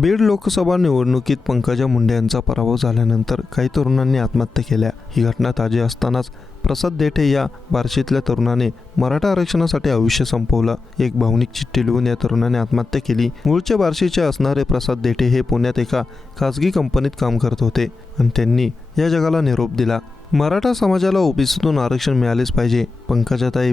बीड लोकसभा निवडणुकीत पंकजा मुंडे यांचा पराभव झाल्यानंतर काही तरुणांनी आत्महत्या केल्या. ही घटना ताजी असतानाच प्रसाद देठे या बार्शीतल्या तरुणाने मराठा आरक्षणासाठी आयुष्य संपवलं. एक भावनिक चिठ्ठी लिहून या तरुणाने आत्महत्या केली. मूळचे बार्शीचे असणारे प्रसाद देठे हे पुण्यात एका खासगी कंपनीत काम करत होते आणि त्यांनी या जगाला निरोप दिला. मराठा समाजाला ओबीसीतून आरक्षण मिळालेच पाहिजे. पंकजाताई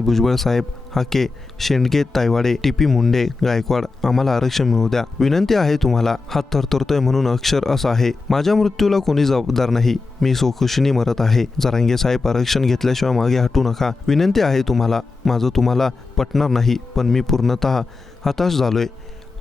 भुजबळ साहेब हाके शेंडगे तायवाडे टीपी मुंडे गायकवाड आम्हाला आरक्षण मिळू द्या. विनंती आहे तुम्हाला हात थरथरतोय म्हणून अक्षर असं आहे. माझ्या मृत्यूला कोणी जबाबदार नाही. मी सोखुशीने मरत आहे. जरांगे साहेब आरक्षण घेतल्याशिवाय मागे हटू नका. विनंती आहे तुम्हाला. माझं तुम्हाला पटणार नाही पण मी पूर्णतः हताश झालोय.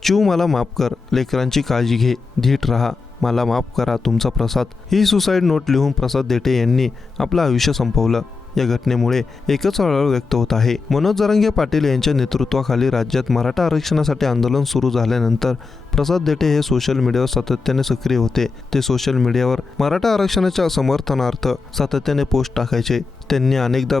चिव मला माफ कर. लेकरांची काळजी घे. धीट राहा. मला माफ करा. तुमचा प्रसाद. ही सुसाईड नोट लिहून प्रसाद देटे यांनी आपलं आयुष्य संपवलं. या घटनेमुळे एकच हळहळ व्यक्त होत आहे. मनोज जरांगे पाटील यांच्या नेतृत्वाखाली राज्यात मराठा आरक्षणासाठी आंदोलन सुरू झाल्यानंतर प्रसाद देठे हे सोशल मीडियावर सातत्याने सक्रिय होते. ते सोशल मीडियावर मराठा आरक्षणाच्या समर्थनार्थ सातत्याने पोस्ट टाकायचे. त्यांनी अनेकदा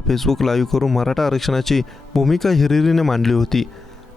फेसबुक लाईव्ह करून मराठा आरक्षणाची भूमिका हिरिरीने मांडली होती.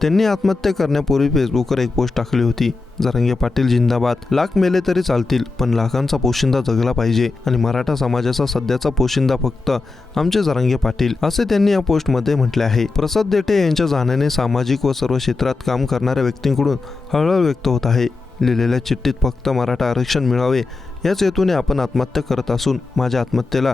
त्यांनी आत्महत्या करण्यापूर्वी फेसबुकवर एक पोस्ट टाकली होती. जरांगे पाटील जिंदाबाद. लाख मेले तरी चालतील पण लाखांचा पोशिंदा जगला पाहिजे आणि मराठा समाजाचा सध्याचा पोशिंदा फक्त आमचे जरांगे पाटील असे त्यांनी या पोस्टमध्ये म्हटले आहे. प्रसाद देठे यांच्या जाण्याने सामाजिक व सर्व क्षेत्रात काम करणाऱ्या व्यक्तींकडून हळहळ व्यक्त होत आहे. लिहिलेल्या चिठ्ठीत फक्त मराठा आरक्षण मिळावे याच हेतूने आपण आत्महत्या करत असून माझ्या आत्महत्येला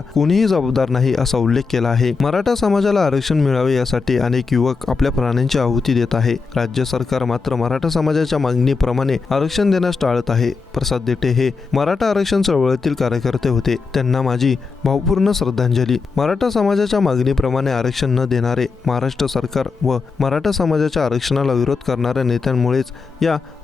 कोणीही जबाबदार नाही असा उल्लेख केला आहे. मराठा समाजाला आरक्षण मिळावे यासाठी अनेक युवक आपल्या प्राण्यांची आहुती देत आहे. राज्य सरकार मात्र मराठा समाजाच्या मागणीप्रमाणे आरक्षण देण्यास टाळत आहे. प्रसाद देठे हे मराठा आरक्षण चळवळीतील कार्यकर्ते होते. त्यांना माझी भावपूर्ण श्रद्धांजली. मराठा समाजाच्या मागणीप्रमाणे आरक्षण न देणारे महाराष्ट्र सरकार व मराठा समाजाच्या आरक्षणाला विरोध करणाऱ्या नेत्यांमुळेच या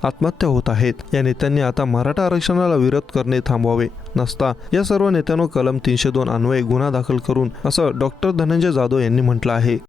आत्महत्या होत आहेत. या नेत्यांनी आता मराठा आरक्षणाला विरोध करणे थांबवावे नसता. या सर्व नेत्यांवर कलम तीनशे दोन अन्वये गुन्हा दाखल करून असं डॉक्टर धनंजय जाधव यांनी म्हटलं आहे.